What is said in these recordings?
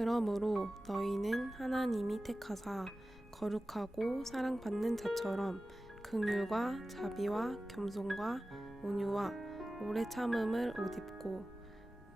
그러므로 너희는 하나님이 택하사 거룩하고 사랑받는 자처럼 긍휼과 자비와 겸손과 온유와 오래 참음을 옷 입고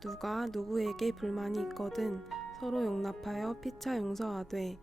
누가 누구에게 불만이 있거든 서로 용납하여 피차 용서하되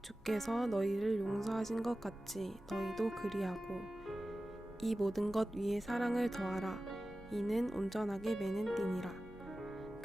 주께서 너희를 용서하신 것 같이 너희도 그리하고 이 모든 것 위에 사랑을 더하라. 이는 온전하게 매는 띠니라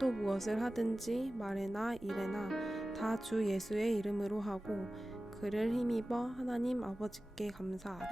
또 무엇을 하든지 말에나 일에나 다 주 예수의 이름으로 하고 그를 힘입어 하나님 아버지께 감사하라.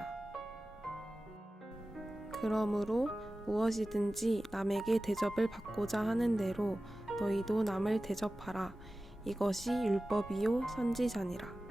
그러므로 무엇이든지 남에게 대접을 받고자 하는 대로 너희도 남을 대접하라. 이것이 율법이요 선지자니라.